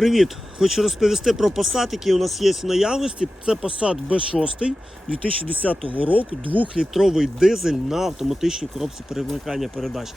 Привіт! Хочу розповісти про Passat, який у нас є в наявності. Це Passat B6 2010 року, 2-літровий дизель на автоматичній коробці перемикання передач.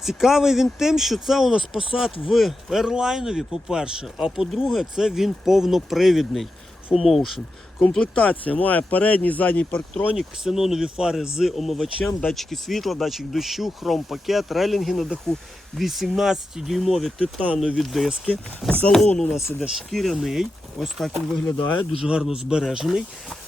Цікавий він тим, що це у нас Passat в Airline, по-перше, а по-друге, це він повнопривідний. FullMotion. Комплектація має передній задній парктронік, ксенонові фари з омивачем, датчики світла, датчик дощу, хром-пакет, релінги на даху, 18-дюймові титанові диски. Салон у нас іде шкіряний. Ось так він виглядає, дуже гарно збережений.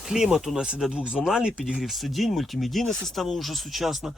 Клімат у нас іде двохзональний, підігрів сидінь, мультимедійна система вже сучасна.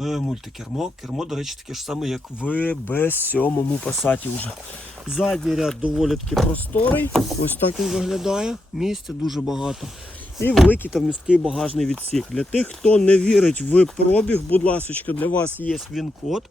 Е, Мультикермо. Кермо, до речі, таке ж саме, як в B7 Passat вже. Задній ряд доволі таки просторий. Ось так він виглядає. Місця дуже багато. І великий та вмісткий багажний відсік. Для тих, хто не вірить в пробіг, будь ласка, для вас є він-код.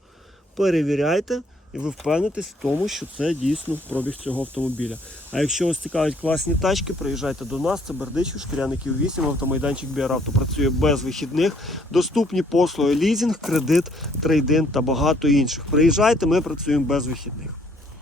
Перевіряйте, і ви впевнитесь в тому, що це дійсно пробіг цього автомобіля. А якщо вас цікавлять класні тачки, приїжджайте до нас. Це Бердичів, Шкіряників 8, автомайданчик Біаравто працює без вихідних. Доступні послуги лізинг, кредит, трейдин та багато інших. Приїжджайте, ми працюємо без вихідних.